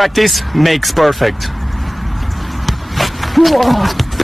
Practice makes perfect.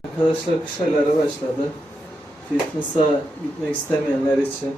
Arkadaşlar kış ayları başladı. Fitness'a gitmek istemeyenler için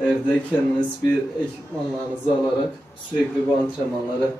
evde kendiniz bir ekipmanlarınızı alarak sürekli bu antrenmanları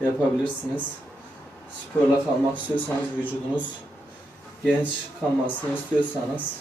yapabilirsiniz. Sporla kalmak istiyorsanız vücudunuz genç kalmasını istiyorsanız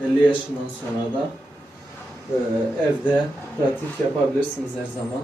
50 yaşından sonra da e, evde pratik yapabilirsiniz her zaman.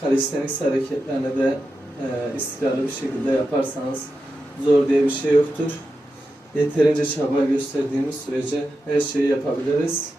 Calisthenics hareketlerini de e, istikrarlı bir şekilde yaparsanız zor diye bir şey yoktur yeterince çaba gösterdiğimiz sürece her şeyi yapabiliriz.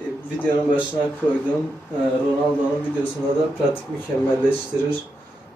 E, Videonun başına koyduğum e, Ronaldo'nun videosunda da pratik mükemmelleştirir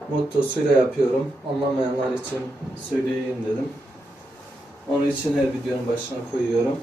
mottosuyla yapıyorum. Anlamayanlar için söyleyeyim dedim. Onun için her videonun başına koyuyorum.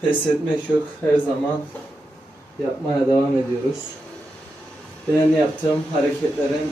Pes etmek yok. Her zaman yapmaya devam ediyoruz. Ben yaptığım hareketlerin,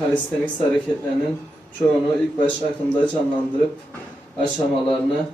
calisthenics hareketlerinin çoğunu ilk başta aklımda canlandırıp aşamalarını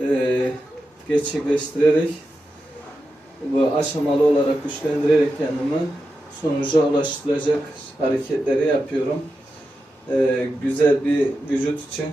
eee, gerçekleştirerek bu aşamalı olarak güçlendirerek kendimi sonuca ulaştıracak hareketleri yapıyorum. Eee, güzel bir vücut için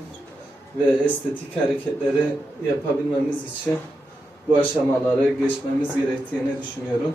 ve estetik hareketleri yapabilmemiz için bu aşamaları geçmemiz gerektiğini düşünüyorum.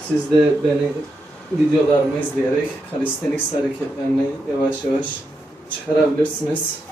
Siz de beni videolarımı izleyerek calisthenics hareketlerini yavaş yavaş çıkarabilirsiniz.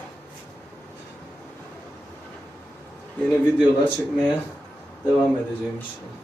Yeni videolar çekmeye devam edeceğim inşallah.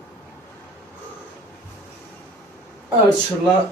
Archer'la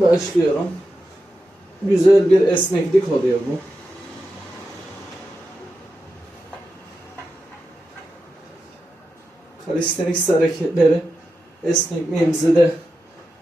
başlıyorum. Güzel bir esneklik oluyor bu. Calisthenics hareketleri esnekliğimizi de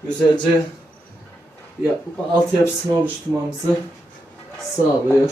güzelce yap- altyapısını oluşturmamızı sağlıyor.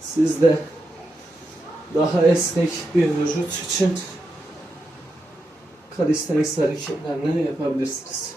Siz de daha esnek bir vücut için calisthenics hareketlerini yapabilirsiniz.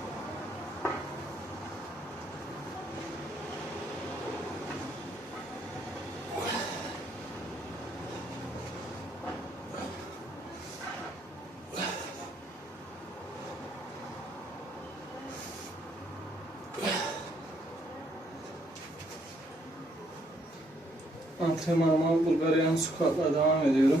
Antrenmanıma Bulgarian squat'la devam ediyorum.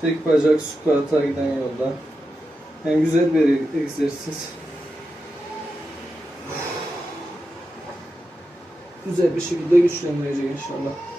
Tek bacak squat'a giden yolda. Hem güzel bir egzersiz. Güzel bir şekilde güçlendirecek inşallah.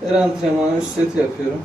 Her antrenmanı 3 set yapıyorum.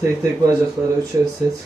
Tek tek bacaklara 3'er set.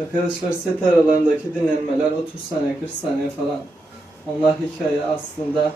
Arkadaşlar set aralarındaki dinlenmeler 30 saniye 40 saniye falan. Onlar hikaye aslında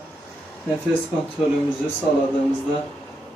nefes kontrolümüzü sağladığımızda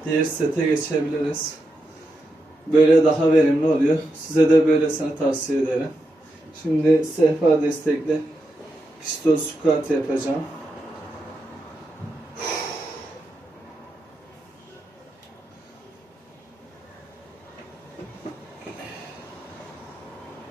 diğer sete geçebiliriz. Böyle daha verimli oluyor. Size de böylesini tavsiye ederim. Şimdi sehpa destekli pistol squat yapacağım.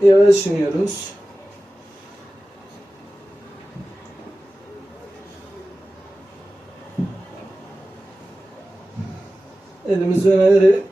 Yavaş iniyoruz. Elimizi öne vererek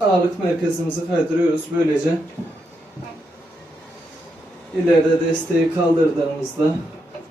ağırlık merkezimizi kaydırıyoruz. Böylece ileride desteği kaldırdığımızda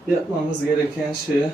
yapmamız gereken şeye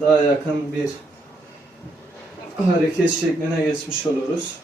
daha yakın bir hareket şekline geçmiş oluruz.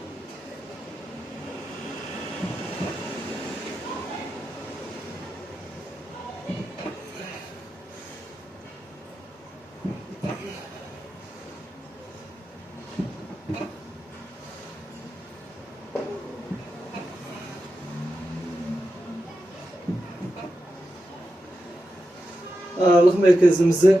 Ağırlık merkezimizi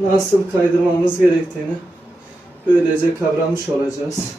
nasıl kaydırmamız gerektiğini böylece kavramış olacağız.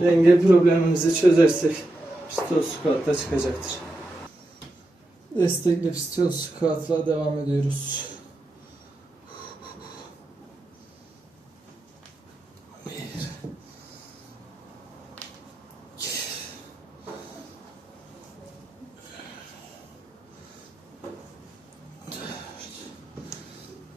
Denge problemimizi çözersek pistol squat'ta çıkacaktır. Destekli pistol squat'la devam ediyoruz.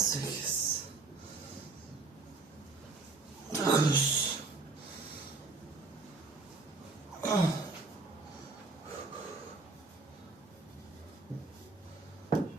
Sekiz. Dokuz.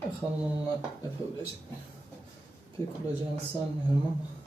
Bakalım onunla yapabilecek mi? Pek olacağını sanmıyorum ama.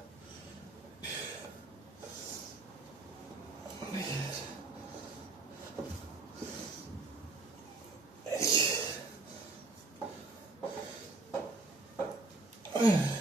Yeah.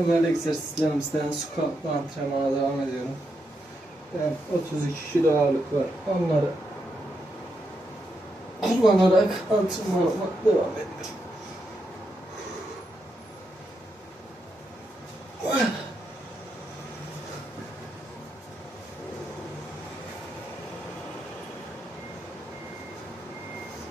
Temel egzersizlerimizden squat antrenmana devam ediyorum. Ben 32 kilo ağırlık var. Onları kullanarak antrenmanıma devam ediyorum.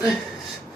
そう。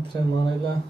Antrenmanıyla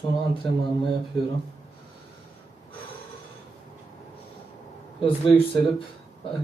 son antrenmanımı yapıyorum. Hızlı yükselip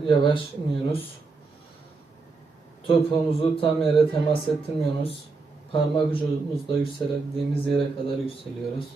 yavaş iniyoruz. Topuğumuzu tam yere temas ettirmiyoruz. Parmak ucumuzla yükselebildiğimiz yere kadar yükseliyoruz.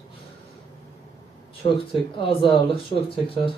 çok tek az ağırlık çok tekrar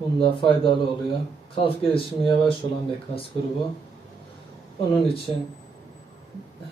bunda faydalı oluyor. Kalf gelişimi yavaş olan bir kas grubu. Onun için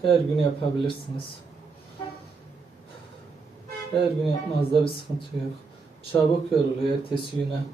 her gün yapabilirsiniz. Her gün yapmanızda bir sıkıntı yok. Çabuk yoruluyor ertesi güne.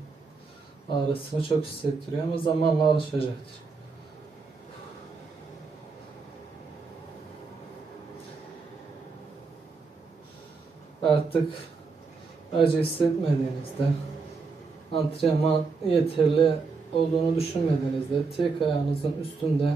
Ağrısını çok hissettiriyor ama zamanla alışacaktır. Artık acı hissetmediğinizde, antrenman yeterli olduğunu düşünmediğinizde tek ayağınızın üstünde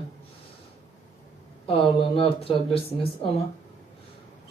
ağırlığını arttırabilirsiniz ama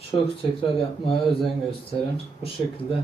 çok tekrar yapmaya özen gösterin. Bu şekilde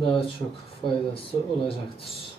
daha çok faydası olacaktır.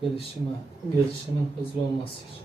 Gelişime, gelişimin hızlı olması için.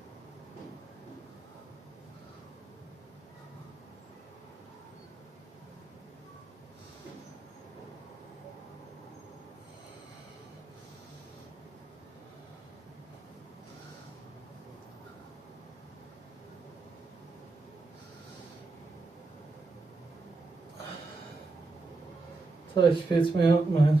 Takip etmeyi unutmayın.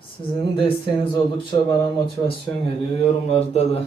Sizin desteğiniz oldukça bana motivasyon geliyor. Yorumlarda da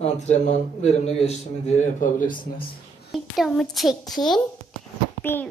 antrenman verimli geçti mi diye yapabilirsiniz. Videomu çekin. Bir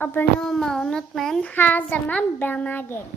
abone olmayı unutmayın. Her zaman bana gelin.